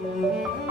Música